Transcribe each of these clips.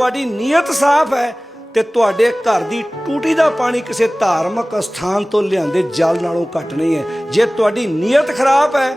ਤੁਹਾਡੀ ਨੀਅਤ ਸਾਫ਼ ਹੈ ਤੇ ਤੁਹਾਡੇ ਘਰ ਦੀ ਟੂਟੀ ਦਾ ਪਾਣੀ ਕਿਸੇ ਧਾਰਮਿਕ ਸਥਾਨ ਤੋਂ ਲਿਆਂਦੇ ਜਲ ਨਾਲੋਂ ਘੱਟ ਨਹੀਂ ਹੈ। ਜੇ ਤੁਹਾਡੀ ਨੀਅਤ ਖਰਾਬ ਹੈ,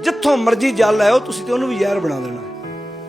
ਜਿੱਥੋਂ ਮਰਜ਼ੀ ਜਲ ਆਇਓ ਤੁਸੀਂ ਤੇ ਉਹਨੂੰ ਵੀ ਜ਼ਹਿਰ ਬਣਾ ਦੇਣਾ ਹੈ।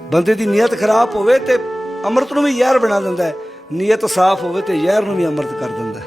ਬੰਦੇ ਦੀ ਨੀਅਤ ਖਰਾਬ ਹੋਵੇ ਤੇ ਅੰਮ੍ਰਿਤ ਨੂੰ ਵੀ ਜ਼ਹਿਰ ਬਣਾ ਦਿੰਦਾ ਹੈ। ਨੀਅਤ ਸਾਫ਼ ਹੋਵੇ ਤੇ ਜ਼ਹਿਰ ਨੂੰ ਵੀ ਅੰਮ੍ਰਿਤ ਕਰ ਦਿੰਦਾ ਹੈ।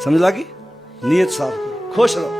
ਸਮਝ ਲੱਗੀ? ਨੀਅਤ ਸਾਫ਼ ਕਰੋ, ਖੁਸ਼ ਰਹੋ।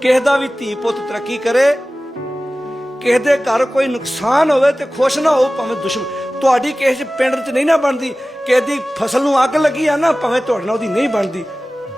ਕਿਸੇ ਦਾ ਵੀ ਧੀ ਪੁੱਤ ਤਰੱਕੀ ਕਰੇ, ਕਿਸੇ ਦੇ ਘਰ ਕੋਈ ਨੁਕਸਾਨ ਹੋਵੇ ਤੇ ਖੁਸ਼ ਨਾ ਹੋ ਭਾਵੇਂ ਦੁਸ਼ਮਣ ਤੁਹਾਡੀ ਕਿਸੇ ਪਿੰਡ 'ਚ ਨਹੀਂ ਨਾ ਬਣਦੀ ਕਿਸੇ ਦੀ ਫਸਲ ਨੂੰ ਅੱਗ ਲੱਗੀ ਆ ਨਾ, ਭਾਵੇਂ ਤੁਹਾਡੇ ਨਾਲ ਉਹਦੀ ਨਹੀਂ ਬਣਦੀ।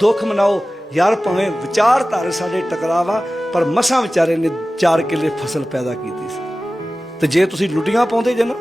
ਦੁੱਖ ਮਨਾਓ, ਯਾਰ ਭਾਵੇਂ ਵਿਚਾਰਧਾਰੇ ਸਾਡੇ ਟਕਰਾਵਾ ਪਰ ਮਸਾਂ ਵਿਚਾਰੇ ਨੇ ਚਾਰ ਕਿੱਲੇ ਫਸਲ ਪੈਦਾ ਕੀਤੀ ਸੀ। ਤੇ ਜੇ ਤੁਸੀਂ ਲੁੱਟੀਆਂ ਪਾਉਂਦੇ ਜੇ ਨਾ,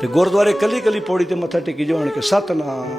ਤੇ ਗੁਰਦੁਆਰੇ ਕੱਲੀ ਕੱਲੀ ਪੌੜੀ ਤੇ ਮੱਥਾ ਟੇਕੀ ਜਾਣ ਕੇ ਸਤਨਾਮ।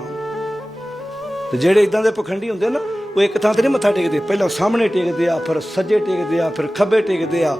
ਤੇ ਜਿਹੜੇ ਇਦਾਂ ਦੇ ਪਖੰਡੀ ਹੁੰਦੇ ਨਾ, ਉਹ ਇੱਕ ਥਾਂ ਤੇ ਨਹੀਂ ਮੱਥਾ ਟੇਕਦੇ। ਪਹਿਲਾਂ ਸਾਹਮਣੇ ਟੇਕਦੇ ਆ, ਫਿਰ ਸੱਜੇ ਟੇਕਦੇ ਆ, ਫਿਰ ਖੱਬੇ ਟੇਕਦੇ ਆ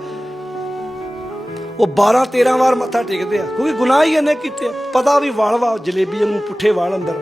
ਉਹ 12 13 ਵਾਰ ਮੱਥਾ ਟੇਕਦੇ ਆ। ਕਿਉਂਕਿ ਗੁਨਾਹ ਹੀ ਇਹਨੇ ਕੀਤੇ ਪਤਾ ਵੀ ਵਾਲ ਵਾ ਜਲੇਬੀ ਨੂੰ ਪੁੱਠੇ ਵਾਲ ਅੰਦਰ।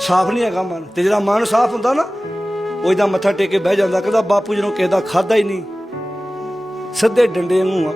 ਸਾਫ਼ ਨਹੀਂ ਹੈਗਾ ਮਨ। ਤੇ ਜਿਹੜਾ ਮਨ ਸਾਫ਼ ਹੁੰਦਾ ਨਾ, ਉਹ ਇਦਾਂ ਮੱਥਾ ਟੇਕ ਕੇ ਬਹਿ ਜਾਂਦਾ। ਕਹਿੰਦਾ ਬਾਪੂ ਜੀ ਨੂੰ ਕਿਸੇ ਦਾ ਖਾਦਾ ਹੀ ਨਹੀਂ। ਸਿੱਧੇ ਡੰਡੇ ਨੂੰ ਆ।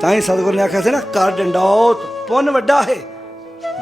ਤਾਂ ਹੀ ਸਤਿਗੁਰ ਨੇ ਆਖਿਆ ਸੀ ਨਾ ਕਰ ਡੰਡੌਤ ਪੁੰਨ ਵੱਡਾ ਹੈ।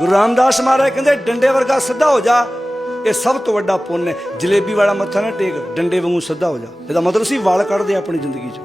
ਗੁਰੂ ਰਾਮਦਾਸ ਮਹਾਰਾਜ ਕਹਿੰਦੇ, ਡੰਡੇ ਵਰਗਾ ਸਿੱਧਾ ਹੋ ਜਾ। ਇਹ ਸਭ ਤੋਂ ਵੱਡਾ ਪੁੰਨ ਹੈ। ਜਲੇਬੀ ਵਾਲਾ ਮੱਥਾ ਨਾ ਟੇਕ, ਡੰਡੇ ਵਾਂਗੂ ਸਿੱਧਾ ਹੋ ਜਾ। ਇਹਦਾ ਮਤਲਬ ਸੀ ਵਾਲ ਕੱਢਦੇ ਆਪਣੀ ਜ਼ਿੰਦਗੀ 'ਚ।